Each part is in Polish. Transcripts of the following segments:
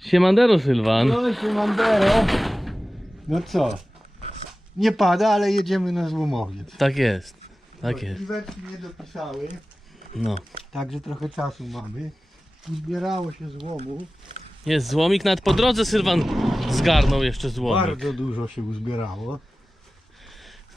Siemandero Sylwan. No Siemandero. No co? Nie pada, ale jedziemy na złomowiec. Tak jest. Tak jest. Piweczki nie dopisały, No. także trochę czasu mamy. Zbierało się złomu. Jest złomik, nawet po drodze Sylwan zgarnął jeszcze złomik. Bardzo dużo się uzbierało.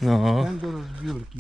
No. Ten do rozbiórki.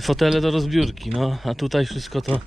Fotele do rozbiórki, no. A tutaj wszystko to...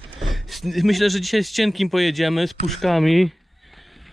Myślę, że dzisiaj z cienkim pojedziemy, z puszkami.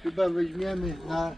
Chyba weźmiemy na,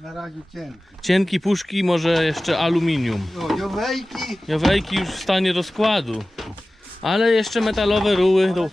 na razie cienki. Cienki, puszki, może jeszcze aluminium. No, jowejki. Jowejki już w stanie rozkładu. Ale jeszcze metalowe ruły do,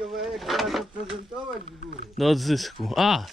Jowejek trzeba zaprezentować z góry. do odzysku. A!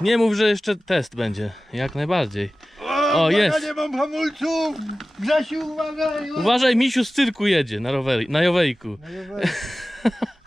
Nie mów, że jeszcze test będzie. Jak najbardziej. O, uwaga, jest. nie mam hamulców! Grzesiu, uważaj! Uważaj, misiu z cyrku jedzie na, rower, na Jowejku. Na jowejku.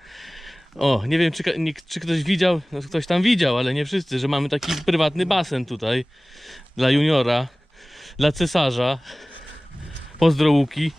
O, nie wiem, czy, czy ktoś widział, no, ktoś tam widział, ale nie wszyscy, że mamy taki prywatny basen tutaj dla juniora, dla cesarza. Pozdro Łuki.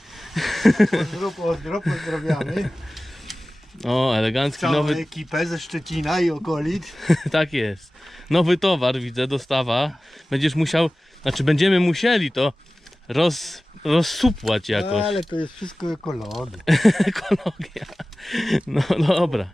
Pozdro, pozdro, pozdrawiamy. O, elegancki Całą nowy, ekipę ze Szczecina i okolic. tak jest. Nowy towar, widzę, dostawa. Będziesz musiał, znaczy będziemy musieli to roz, rozsupłać jakoś. Ale to jest wszystko ekologia. Ekologia. No dobra.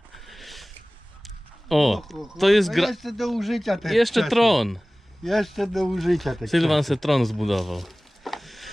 O, to jest No gra... Jeszcze do użycia te Jeszcze tron. Jeszcze do użycia te Sylwan se tron zbudował.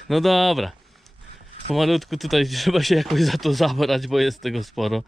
No dobra. Pomalutku tutaj trzeba się jakoś za to zabrać, bo jest tego sporo.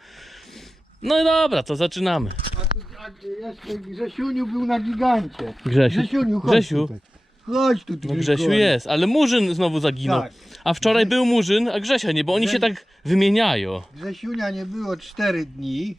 No i dobra, to zaczynamy. A tu a jeszcze Grzesiuniu był na gigancie. Grzesiu. Grzesiuniu, chodź Grzesiu. tutaj. Chodź tu, No Grzesiu jest, ale Murzyn znowu zaginął. Tak. A wczoraj był Murzyn, a Grzesia nie, bo oni się tak wymieniają. Grzesiunia nie było 4 dni.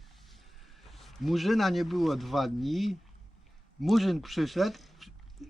Murzyna nie było 2 dni. Murzyn przyszedł,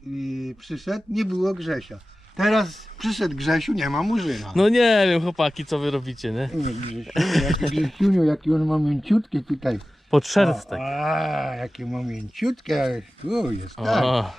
yy, przyszedł, nie było Grzesia. Teraz przyszedł Grzesiu, nie ma Murzyna. No nie wiem, chłopaki, co wy robicie, nie? Nie, Grzesiuniu, jaki Grzesiuniu, jaki on ma mięciutkie tutaj. Podszerstek. A, jakie ma mięciutkie. Tu jest, tak. O,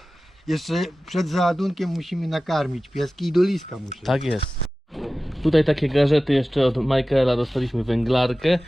Jeszcze przed załadunkiem musimy nakarmić pieski i do liska muszę. tak jest. Tutaj takie garzety jeszcze od Michaela dostaliśmy węglarkę.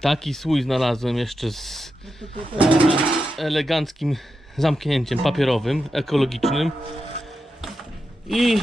Taki słój znalazłem jeszcze z eleganckim zamknięciem papierowym, ekologicznym. I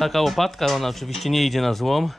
taka łopatka, ona oczywiście nie idzie na złom.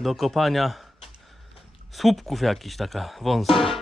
Do kopania słupków jakiś taka wąska.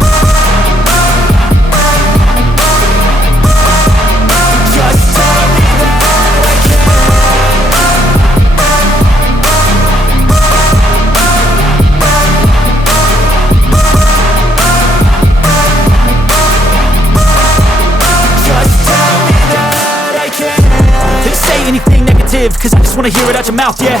live, cause I just wanna hear it out your mouth, yeah.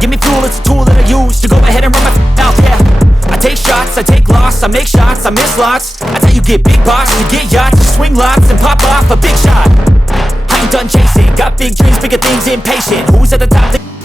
Give me fuel, it's a tool that I use to go ahead and run my mouth, yeah. I take shots, I take loss, I make shots, I miss lots. I tell you get big boss, you get yachts, you swing lots and pop off a big shot. I ain't done chasing, got big dreams, bigger things, impatient. Who's at the top?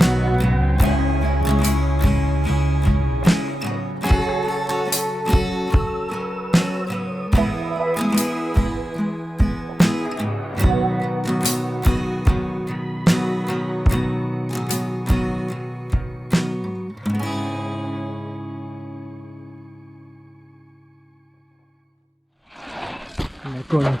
Koniec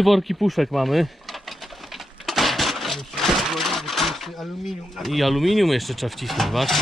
Trzy worki puszek mamy i aluminium jeszcze trzeba wcisnąć, patrz.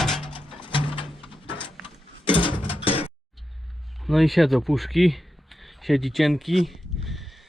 No i siedzą puszki. Siedzi cienki,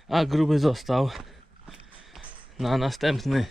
a gruby został na następny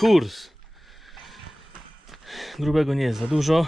kurs. Grubego nie jest za dużo.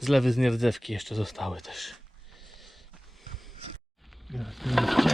Zlewy z nierdzewki jeszcze zostały też. Teraz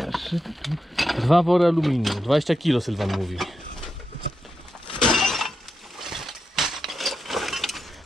Dwa wory aluminium. 20 kilo Sylwan mówi.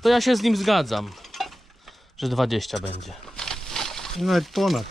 To ja się z nim zgadzam, że 20 będzie. Nawet ponad.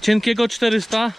Cienkiego 400?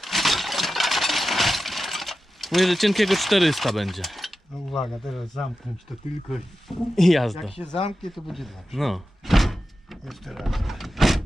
Mówię, że cienkiego 400 będzie. No uwaga, teraz zamknąć to tylko. I jazda. Jak się zamknie, to będzie dobrze. No, Jeszcze raz.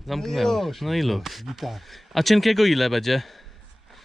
zamknęłem. już. No i luk. I tak. A cienkiego ile będzie?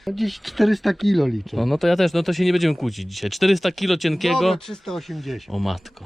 No Gdzieś 400 kilo liczę. No, no to ja też, no to się nie będziemy kłócić dzisiaj. 400 kilo cienkiego. Dobra, 380. O matko.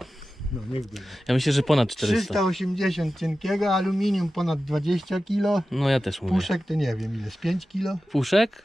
No niech będzie. Ja myślę, że ponad 400. 380 cienkiego, aluminium ponad 20 kilo. No ja też mówię. Puszek to nie wiem ile, z 5 kilo? Puszek?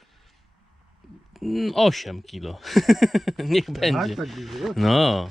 Mm, 8 kilo. Niech będzie. Tak, tak. No,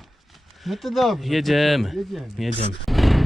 No to dobrze. to Jedziemy. Jedziemy.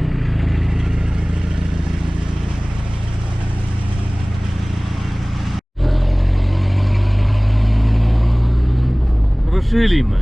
Jedziemy. Ruszyliśmy.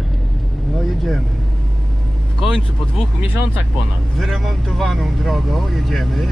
No jedziemy. W końcu, po dwóch miesiącach ponad. Wyremontowaną drogą jedziemy.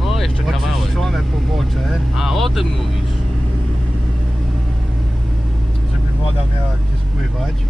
No, jeszcze kawałek. Oczyszczone pobocze, A, o tym mówisz. żeby woda miała gdzie spływać.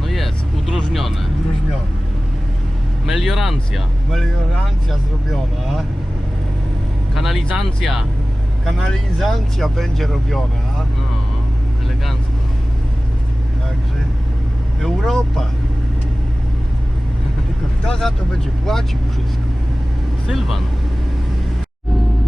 No jest, udróżnione. Udróżnione. Meliorancja, Meliorancja zrobiona. kanalizacja. Kanalizacja będzie robiona. No, elegancko. Także Europa. Tylko kto za to będzie płacił wszystko? Sylwan.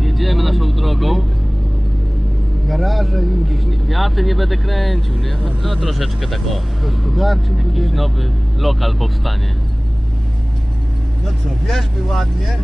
Jedziemy naszą drogą. Garaże już, Ja ty nie będę kręcił, nie? No troszeczkę tak o. gospodarczy Jakiś budynek. nowy lokal powstanie. No co, wierzby ładnie,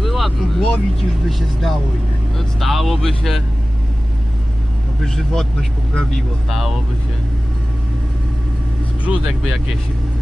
No wiesz, by ładny. ugłowić już by się zdało je. No, Stałoby się, To by żywotność poprawiło. stałoby się. Z by jakieś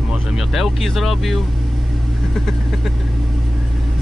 może miotełki zrobił.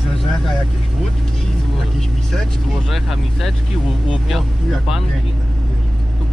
Z orzecha jakieś łódki, Z- jakieś miseczki. Z łożecha miseczki, łu- łupia, O, tu jak piękne.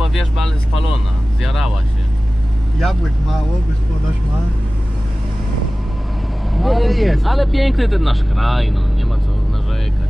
Wierzba, ale spalona. Zjarała się. Jabłek mało, gospodarz ma. No, ale jest. Ale piękny ten nasz kraj, no nie ma co narzekać.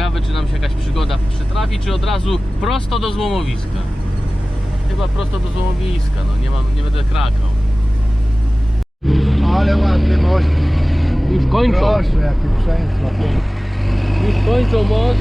Ciekawe, czy nam się jakaś przygoda przytrafi, czy od razu prosto do złomowiska. Chyba prosto do złomowiska, no nie, mam, nie będę krakał. Ale ładny most. Już kończą, Proszę, jakie już kończą most.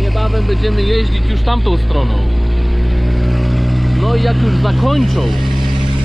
Niebawem będziemy jeździć już tamtą stroną. No i jak już zakończą,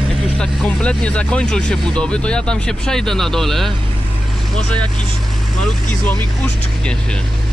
jak już tak kompletnie zakończą się budowy, to ja tam się przejdę na dole. Może jakiś malutki złomik uszczknie się.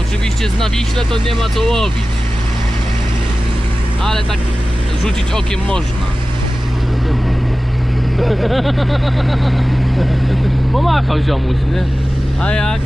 Oczywiście z Nawiśle to nie ma co łowić. Ale tak rzucić okiem można. Pomachał ziomuś, nie? A jak?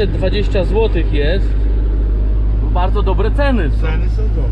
620 zł jest. Bardzo dobre ceny są. Ceny są dobre.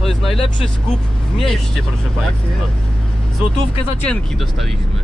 To jest najlepszy skup w mieście, proszę Państwa. jest. Złotówkę za cienki dostaliśmy.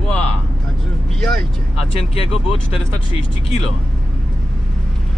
Wow. Także wbijajcie. A cienkiego było 430 kg.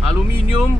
Aluminium,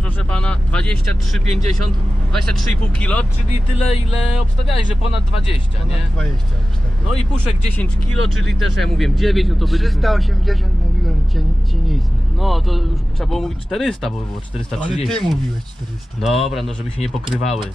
proszę pana, 23,50, 23,5 kg, czyli tyle ile obstawiałeś, że ponad 20, Ponad nie? 20 cztery. No i puszek 10 kg, czyli też ja mówiłem 9, no to byliśmy... 380 mówiłem cien, cienizny. No to już trzeba było mówić 400, bo było Ale 430. ty mówiłeś 400. Dobra, no żeby się nie pokrywały.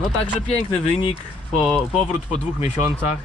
No także piękny wynik, po, powrót po dwóch miesiącach.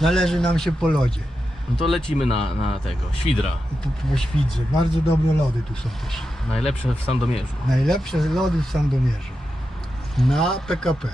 Należy nam się po lodzie. No to lecimy na, na tego, Świdra. Po, po świdrze. Bardzo dobre lody tu są też. Najlepsze w Sandomierzu. Najlepsze lody w Sandomierzu. Na PKP.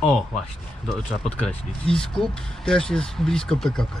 O, właśnie, do, trzeba podkreślić. I skup też jest blisko PKP.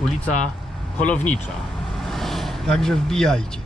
Ulica Holownicza. Także wbijajcie.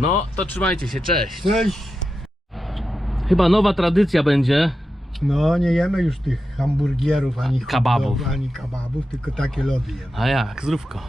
No, to trzymajcie się, cześć. Cześć. Chyba nowa tradycja będzie. No nie jemy już tych hamburgierów, ani Kababów. ani kababów, tylko takie lody jemy. A jak, zdrówko.